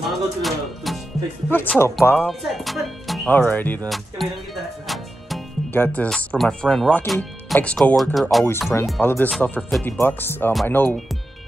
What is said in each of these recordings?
Wanna go to the, to face What's up, Bob? Set, set. Alrighty then. Come here, let me get that. Got this for my friend Rocky, ex coworker, always friend. All of this stuff for 50 bucks. Um, I know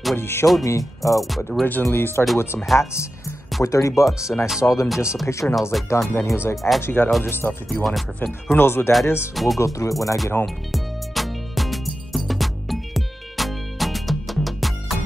what he showed me uh, originally started with some hats for 30 bucks, and I saw them just a picture, and I was like, done. Then he was like, I actually got other stuff if you want it for 50. Who knows what that is? We'll go through it when I get home.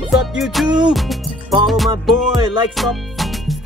What's up, YouTube? Follow my boy, like,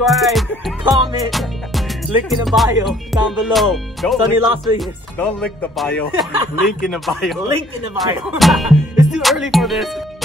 subscribe, comment, link in the bio down below. Don't Sonny link Las Vegas. Don't lick the bio. Link in the bio. Link in the bio. it's too early for this.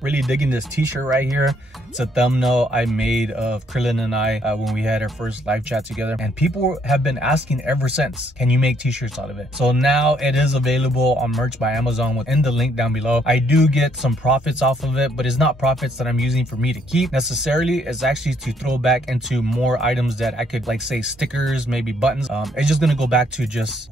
Really digging this t-shirt right here. It's a thumbnail i made of krillin and i uh, when we had our first live chat together. And people have been asking ever since can you make t-shirts out of it? So now it is available on merch by amazon within the link down below. I do get some profits off of it but it's not profits that i'm using for me to keep. Necessarily it's actually to throw back into more items that i could like say stickers maybe buttons. Um, it's just gonna go back to just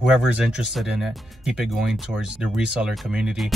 whoever's interested in it keep it going towards the reseller community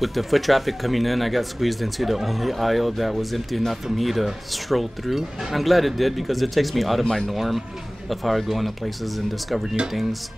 with the foot traffic coming in, I got squeezed into the only aisle that was empty enough for me to stroll through. I'm glad it did because it takes me out of my norm of how I go into places and discover new things.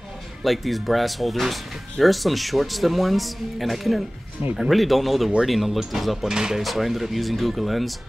Like these brass holders. There are some short stem ones, and I couldn't, I mm-hmm. really don't know the wording to look these up on eBay, so I ended up using Google Lens.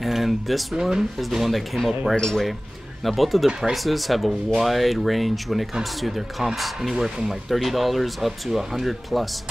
And this one is the one that came up right away. Now both of their prices have a wide range when it comes to their comps, anywhere from like $30 up to 100 plus.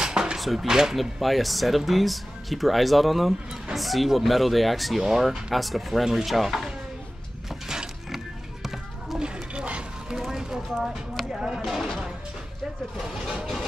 So if you happen to buy a set of these, keep your eyes out on them, see what metal they actually are, ask a friend, reach out.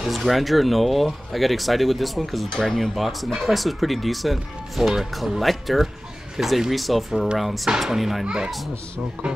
This Grandeur Noel, I got excited with this one because it's brand new in box and the price was pretty decent for a collector because they resell for around say 29 bucks. That's so cool.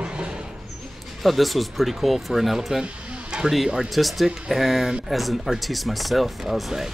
Thought this was pretty cool for an elephant. Pretty artistic, and as an artiste myself, I was like,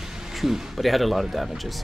But it had a lot of damages.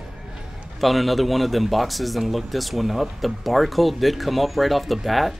Found another one of them boxes and looked this one up. The barcode did come up right off the bat.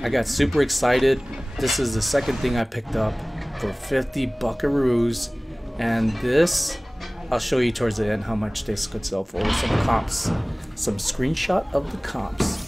I got super excited. This is the second thing I picked up for 50 buckaroos. And this, I'll show you towards the end how much this could sell for. Some comps. Some screenshot of the comps.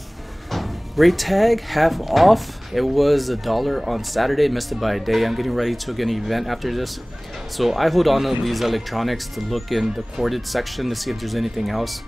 Rate tag half off. It was a dollar on Saturday, missed it by a day. I'm getting ready to get an event after this. So I hold on to these electronics to look in the corded section to see if there's anything else.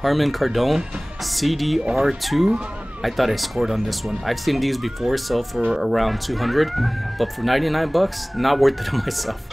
Harman Kardon CDR2. I thought I scored on this one. I've seen these before sell for around 200, but for 99 bucks, not worth it myself.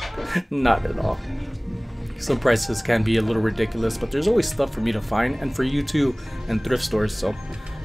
not at all. Some prices can be a little ridiculous, but there's always stuff for me to find and for you too in thrift stores. So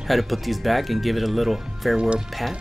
had to put these back and give it a little farewell pat.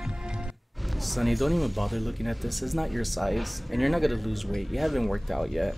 Sonny, don't even bother looking at this. It's not your size, and you're not gonna lose weight. You haven't worked out yet.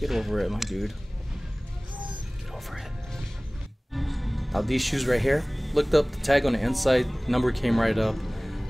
Get over it, my dude. Get over it. Now these shoes right here, looked up the tag on the inside, number came right up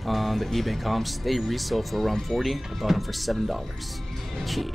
on the eBay comps. They resell for around 40. I bought them for seven dollars. Key.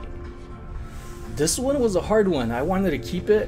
This one was a hard one. I wanted to keep it.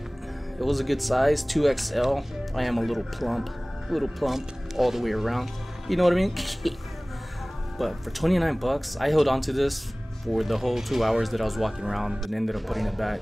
It was a good size, 2XL. I am a little plump, little plump all the way around. You know what I mean? but for 29 bucks, I held on to this for the whole two hours that I was walking around and ended up putting it back.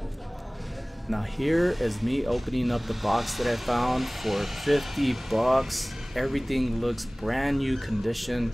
Now here is me opening up the box that I found for 50 bucks. Everything looks brand new condition.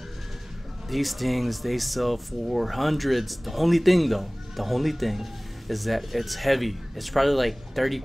These things they sell for hundreds. The only thing though, the only thing is that it's heavy. It's probably like 30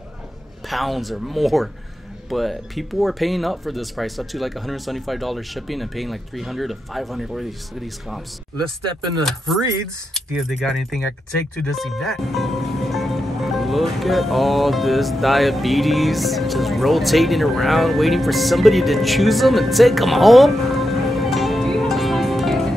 pounds or more. But people were paying up for this price, up to like $175 shipping and paying like 300 to 500 for these, at these comps. Let's step into Reed's, see if they got anything I could take to this event. Look at all this diabetes just rotating around, waiting for somebody to choose them and take them home.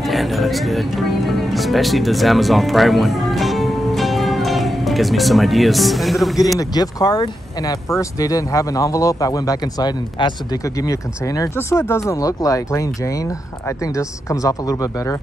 Damn, that looks good. Especially this Amazon Prime one. Gives me some ideas. I Ended up getting a gift card, and at first they didn't have an envelope. I went back inside and asked if they could give me a container, just so it doesn't look like plain Jane. I think this comes off a little bit better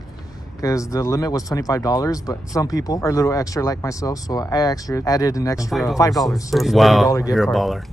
because the limit was $25, but some people are a little extra like myself, so I actually added an extra $5. So it's a Wow, $30 gift you're a card. baller.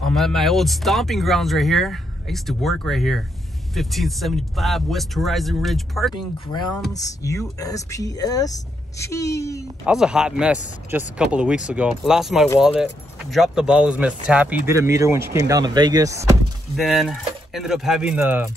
I'm at my old stomping grounds right here. I used to work right here. 1575 West Horizon Ridge Parking Grounds, USPS. Chee. I was a hot mess just a couple of weeks ago. Lost my wallet, dropped the ball with Miss Tappy, didn't meet her when she came down to Vegas. Then ended up having the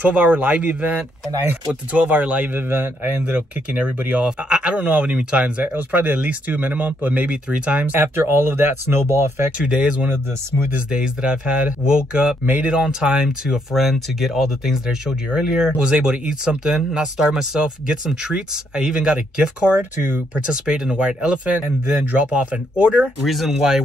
12 hour live event and I with the 12 hour live event I ended up kicking everybody off. I, I, don't know how many times it was probably at least two minimum but maybe three times. After all of that snowball effect today is one of the smoothest days that I've had woke up made it on time to a friend to get all the things that I showed you earlier was able to eat something not starve myself get some treats. I even got a gift card to participate in the white elephant and then drop off an order. Reason why it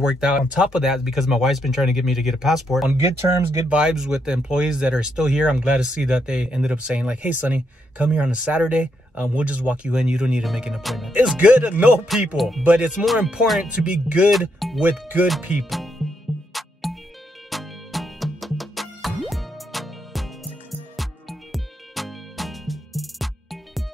worked out on top of that is because my wife's been trying to get me to get a passport. On good terms good vibes with the employees that are still here I'm glad to see that they ended up saying like, hey, Sonny, come here on a Saturday. Um, we'll just walk you in. You don't need to make an appointment. It's good to know people, but it's more important to be good with good people.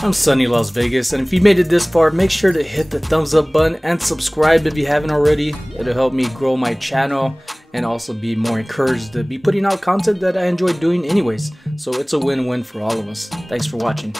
I'm Sonny Las Vegas, and if you made it this far, make sure to hit the thumbs up button and subscribe if you haven't already. It'll help me grow my channel and also be more encouraged to be putting out content that I enjoy doing anyways. So it's a win-win for all of us. Thanks for watching.